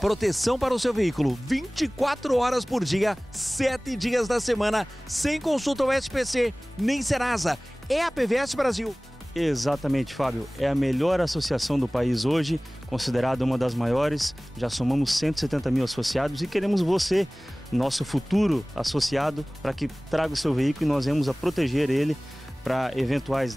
Proteção para o seu veículo 24 horas por dia, 7 dias da semana, sem consulta ao SPC nem Serasa. É a PVS Brasil. Exatamente, Fábio. É a melhor associação do país hoje, considerada uma das maiores. Já somamos 170 mil associados e queremos você, nosso futuro associado, para que traga o seu veículo e nós vamos a proteger ele para eventuais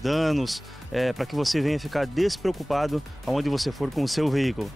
danos, é, para que você venha ficar despreocupado aonde você for com o seu veículo.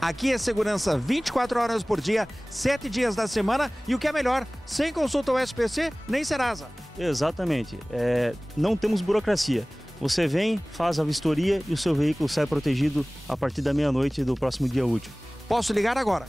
Aqui é segurança 24 horas por dia, 7 dias da semana e o que é melhor, sem consulta ao SPC nem Serasa. Exatamente. É, não temos burocracia. Você vem, faz a vistoria e o seu veículo sai protegido a partir da meia-noite do próximo dia útil. Posso ligar agora?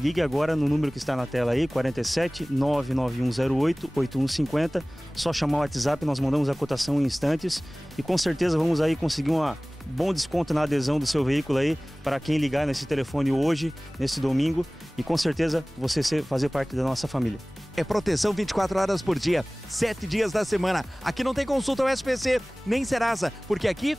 Ligue agora no número que está na tela aí, 47 99108 8150. Só chamar o WhatsApp, nós mandamos a cotação em instantes e com certeza vamos aí conseguir um bom desconto na adesão do seu veículo aí para quem ligar nesse telefone hoje, nesse domingo e com certeza você fazer parte da nossa família. É proteção 24 horas por dia, 7 dias da semana. Aqui não tem consulta ao SPC nem Serasa, porque aqui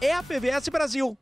é a PVS Brasil.